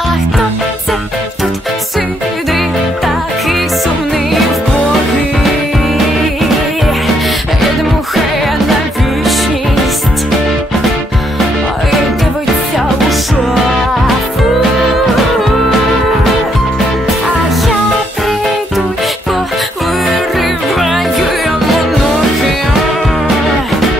I thought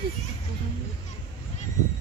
tive.